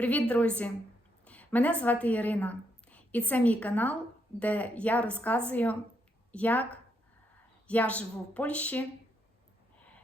Привіт, друзі! Мене звати Ірина, і це мій канал, де я розказую, як я живу в Польщі,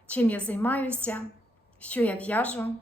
чим я займаюся, що я в'яжу,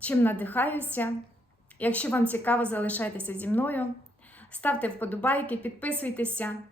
чим надихаюся. Якщо вам цікаво, залишайтеся зі мною, ставте вподобайки, підписуйтеся.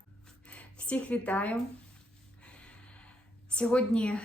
Всіх вітаю! Сьогодні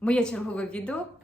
моє чергове відео.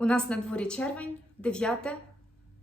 У нас на дворі червень, 9,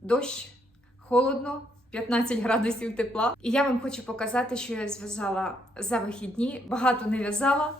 дощ, холодно, 15 градусів тепла. І я вам хочу показати, що я зв'язала за вихідні. Багато не в'язала,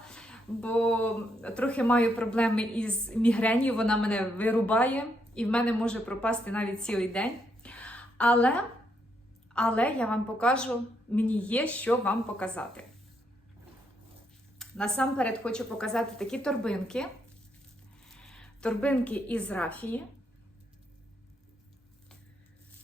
бо трохи маю проблеми із мігренію, вона мене вирубає, і в мене може пропасти навіть цілий день. Але, але я вам покажу, мені є що вам показати. Насамперед хочу показати такі торбинки. Торбинки із рафії.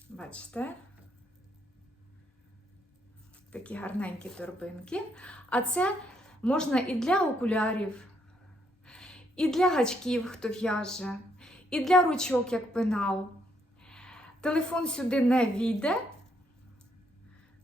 Бачите? Такі гарненькі торбинки. А це можна і для окулярів, і для гачків, хто в'яже, і для ручок, як пенал. Телефон сюди не війде,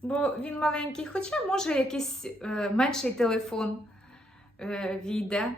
бо він маленький, хоча може якийсь е, менший телефон е, війде.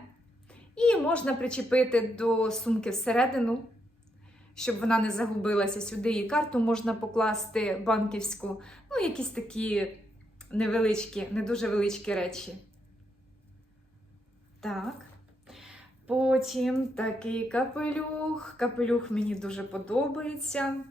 І можна причепити до сумки всередину, щоб вона не загубилася сюди. І карту можна покласти банківську. Ну, якісь такі невеличкі, не дуже величкі речі. Так. Потім такий капелюх. Капелюх мені дуже подобається.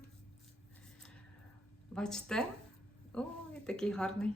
Бачите? Ой, такий гарний.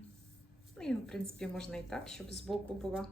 Ну, його, в принципі, можна і так, щоб збоку була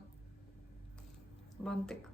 бантик.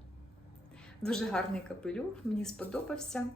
Дуже гарний капелюх, мені сподобався.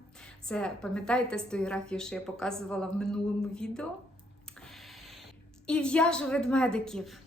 Це, пам'ятаєте, з тої графії, що я показувала в минулому відео. І в'яжу ведмедиків.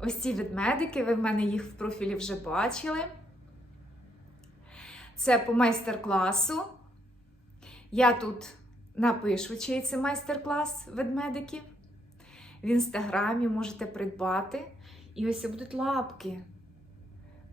Ось ці ведмедики, ви в мене їх в профілі вже бачили. Це по майстер-класу. Я тут напишу, чий це майстер-клас ведмедиків. В інстаграмі можете придбати. І ось будуть лапки.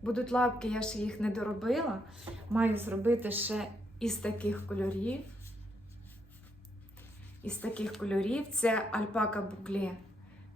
Будуть лапки, я ще їх не доробила. Маю зробити ще із таких кольорів. Із таких кольорів це альпака букле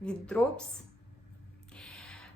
від Drops.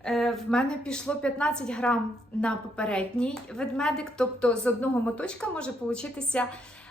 Е, В мене пішло 15 грам на попередній ведмедик, тобто з одного моточка може получитися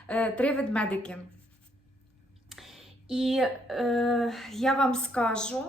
е, три ведмедики. І е, я вам скажу,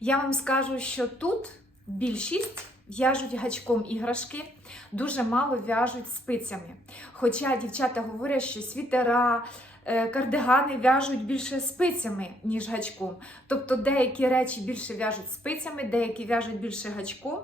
я вам скажу, що тут більшість в'яжуть гачком іграшки, дуже мало в'яжуть спицями. Хоча дівчата говорять, що світера, е, кардигани в'яжуть більше спицями, ніж гачком. Тобто деякі речі більше в'яжуть спицями, деякі в'яжуть більше гачком.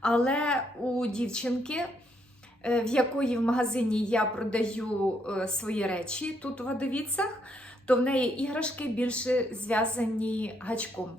Але у дівчинки, е, в якої в магазині я продаю е, свої речі тут в Адовіцах, то в неї іграшки більше зв'язані гачком.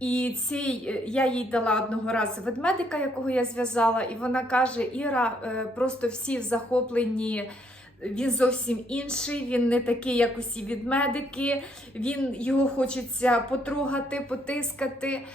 І цей, е, я їй дала одного разу ведмедика, якого я зв'язала, і вона каже: Іра, е, просто всі захопленні. Він зовсім інший, він не такий, як усі ведмедики. Він його хочеться потрогати, потискати.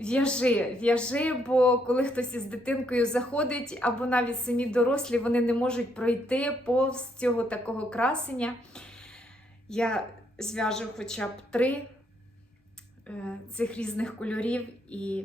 В'яжи, в'яжи, бо коли хтось із дитинкою заходить, або навіть самі дорослі, вони не можуть пройти повз цього такого красення. Я зв'яжу хоча б три цих різних кольорів і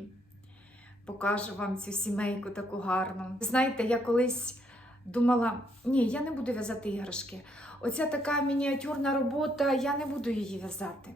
покажу вам цю сімейку таку гарну. Знаєте, я колись думала, ні, я не буду в'язати іграшки. Оця така мініатюрна робота, я не буду її в'язати.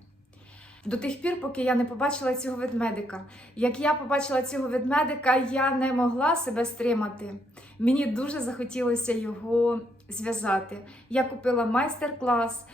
До тих пір, поки я не побачила цього ведмедика. Як я побачила цього ведмедика, я не могла себе стримати. Мені дуже захотілося його зв'язати. Я купила майстер-клас,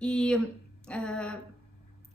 і е,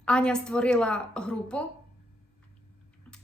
Аня створила групу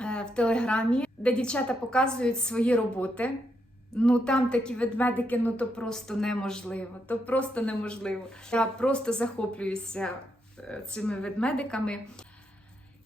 е, в Телеграмі, де дівчата показують свої роботи. Ну там такі ведмедики, ну то просто неможливо. То просто неможливо. Я просто захоплююся е, цими ведмедиками.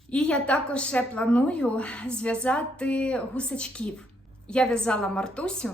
І я також ще планую зв'язати гусачків. Я в'язала Мартусю,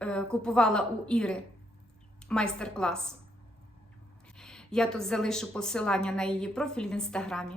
е, купувала у Іри майстер-клас. Я тут залишу посилання на її профіль в інстаграмі.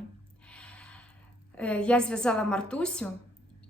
Е, Я зв'язала Мартусю,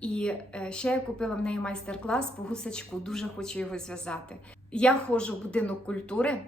І е, ще я купила в неї майстер-клас по гусачку, дуже хочу його зв'язати. Я ходжу в будинок культури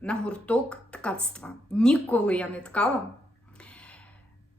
на гурток ткацтва. Ніколи я не ткала.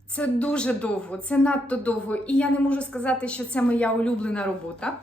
Це дуже довго, це надто довго. І я не можу сказати, що це моя улюблена робота.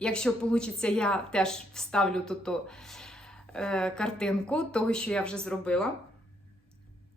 Якщо вийде, я теж вставлю тут картинку того, що я вже зробила.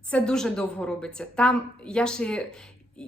Це дуже довго робиться. Там я ще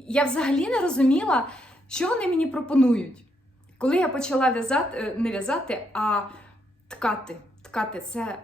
я взагалі не розуміла, що вони мені пропонують. Коли я почала в'язати, е, не в'язати, а ткати. Ткати це,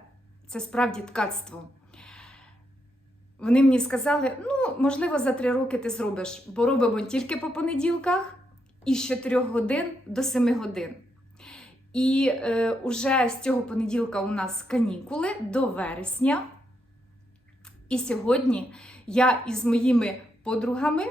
це справді ткацтво. Вони мені сказали: ну, можливо, за три роки ти зробиш, бо робимо тільки по понеділках і з 4 годин до 7 годин. І е, уже з цього понеділка у нас канікули до вересня. І сьогодні я із моїми подругами,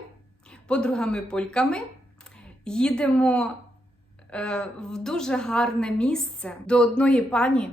подругами-польками, їдемо е, в дуже гарне місце до одної пані,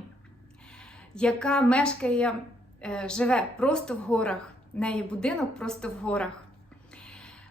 яка мешкає, е, живе просто в горах. В неї будинок просто в горах.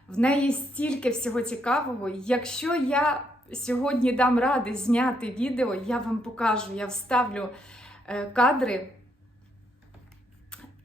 В неї стільки всього цікавого. Якщо я сьогодні дам ради зняти відео, я вам покажу, я вставлю е, кадри.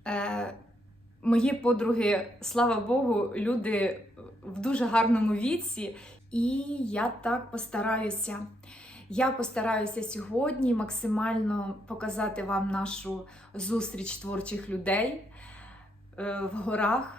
Е, Мої подруги, слава Богу, люди в дуже гарному віці. І я так постараюся. Я постараюся сьогодні максимально показати вам нашу зустріч творчих людей е, в горах.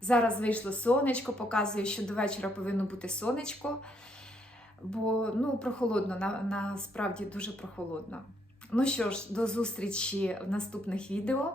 Зараз вийшло сонечко, показую, що до вечора повинно бути сонечко, бо ну, прохолодно, на, насправді дуже прохолодно. Ну що ж, до зустрічі в наступних відео.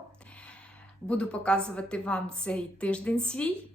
Буду показувати вам цей тиждень свій.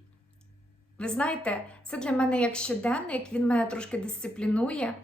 Ви знаєте, це для мене як щоденник, він мене трошки дисциплінує.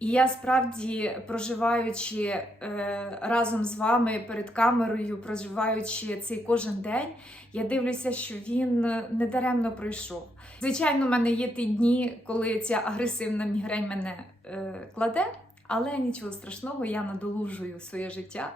І я справді, проживаючи е, разом з вами перед камерою, проживаючи цей кожен день, я дивлюся, що він недаремно пройшов. Звичайно, в мене є ті дні, коли ця агресивна мігрень мене е, кладе, але нічого страшного, я надолужую своє життя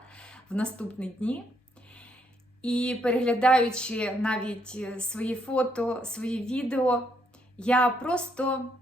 в наступні дні. І переглядаючи навіть свої фото, свої відео, я просто,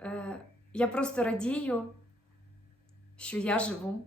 е, я просто радію, що я живу,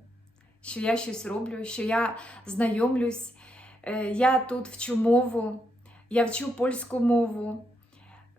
що я щось роблю, що я знайомлюсь. Е, я тут вчу мову, я вчу польську мову.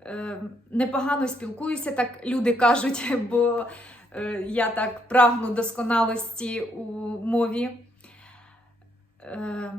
Е, непогано спілкуюся, так люди кажуть, бо е, я так прагну досконалості у мові. Е,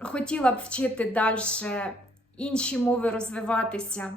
Хотіла б вчити далі інші мови розвиватися.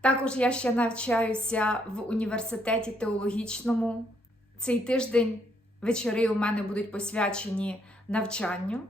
Також я ще навчаюся в університеті теологічному. Цей тиждень вечори у мене будуть посвячені навчанню.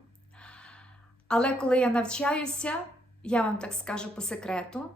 Але коли я навчаюся, я вам так скажу по секрету,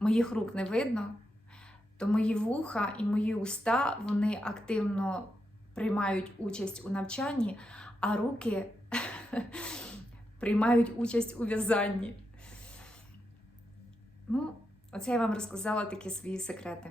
моїх рук не видно, то мої вуха і мої уста вони активно приймають участь у навчанні, а руки приймають участь у в'язанні. Ну, оце я вам розказала такі свої секрети.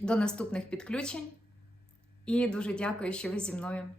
До наступних підключень. І дуже дякую, що ви зі мною.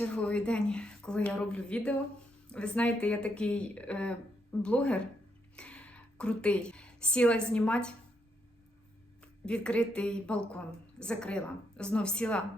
Черговий день, коли я роблю відео. Ви знаєте, я такий е, блогер крутий. Сіла знімати відкритий балкон, закрила. Знов сіла.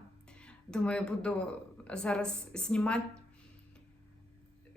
Думаю, буду зараз знімати.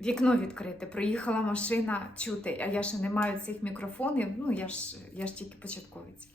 Вікно відкрите, проїхала машина чути, а я ще не маю цих мікрофонів, ну я ж, я ж тільки початковець.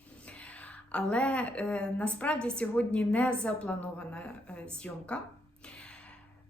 Але е, насправді сьогодні не запланована е, зйомка.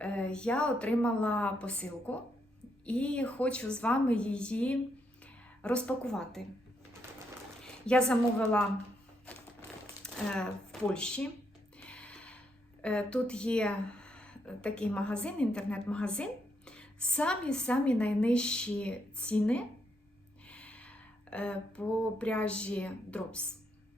Е, я отримала посилку і хочу з вами її розпакувати. Я замовила е, в Польщі. Е, Тут є такий магазин, інтернет-магазин. Самі-самі найнижчі ціни по пряжі Drops.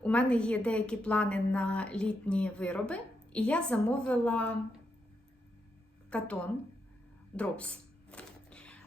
У мене є деякі плани на літні вироби, і я замовила катон Drops.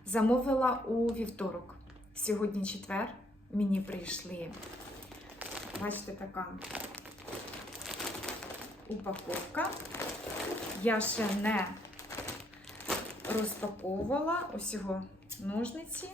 Замовила у вівторок. Сьогодні четвер. Мені прийшли, бачите, така упаковка. Я ще не розпаковувала ось його ножниці.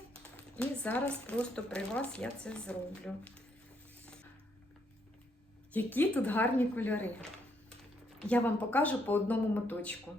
І зараз просто при вас я це зроблю. Які тут гарні кольори. Я вам покажу по одному моточку.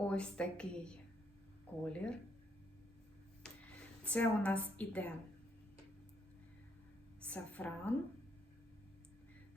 Ось такий колір. Це у нас іде сафран,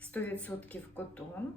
100% котон,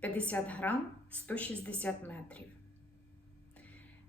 50 грам, 160 метрів.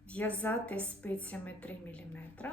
В'язати спицями 3 мм.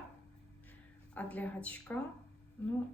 А для гачка, ну,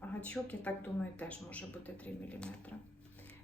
гачок, я так думаю, теж може бути 3 мм.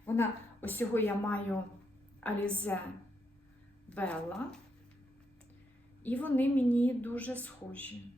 Вона, ось цього я маю Alize Bella. І вони мені дуже схожі.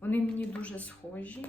Вони мені дуже схожі.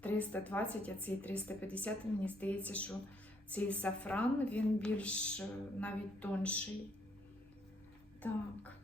320, а цей 350, мені здається, що цей сафран, він більш е, навіть тонший. Так.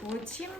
Потім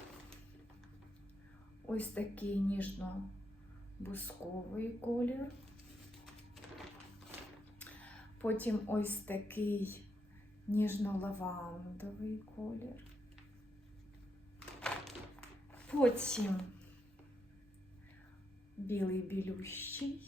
ось такий ніжно-бусковий колір. Потім ось такий ніжно-лавандовий колір. Потім білий білющий.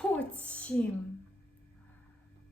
Потім,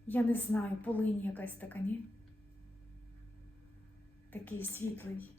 я не знаю, полинь якась така, ні? Такий світлий.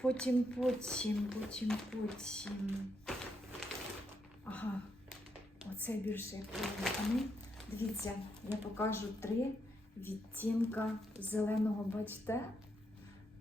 Потім, потім, потім, потім. Ага, оце більше як. Дивіться, я покажу три відтінка зеленого, бачите?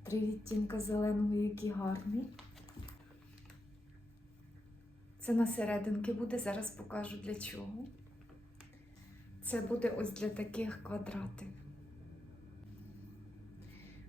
Три відтінка зеленого, які гарні. Це на серединки буде, зараз покажу для чого. Це буде ось для таких квадратів.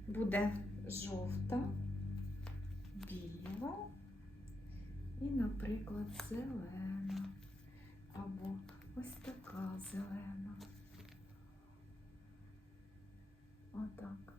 Буде жовта, біла і, наприклад, зелена. Або ось така зелена. Отак.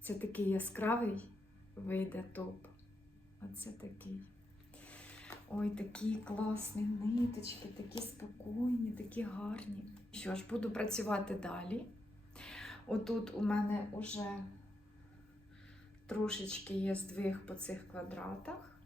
Це такий яскравий вийде топ. Оце такий. Ой, такі класні ниточки, такі спокійні, такі гарні. Що ж, буду працювати далі. Отут у мене вже трошечки є здвиг по цих квадратах.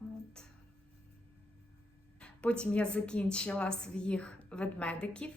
От. Потім я закінчила своїх ведмедиків.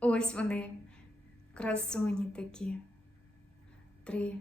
Ось вони, красуні такі. Три.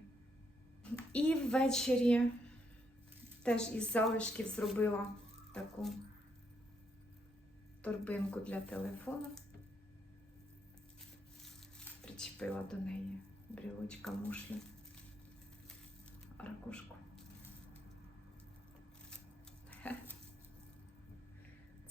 І ввечері теж із залишків зробила таку торбинку для телефону. Причепила до неї брілочка мушлі, ракушку.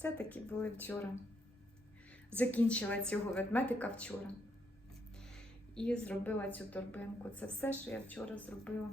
Це такі були вчора. Закінчила цього ведмедика вчора. І зробила цю торбинку. Це все, що я вчора зробила.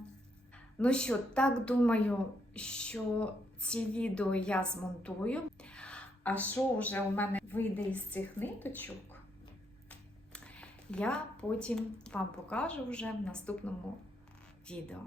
Ну що, так думаю, що ці відео я змонтую. А що вже у мене вийде із цих ниточок, я потім вам покажу вже в наступному відео.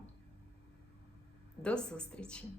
До зустрічі!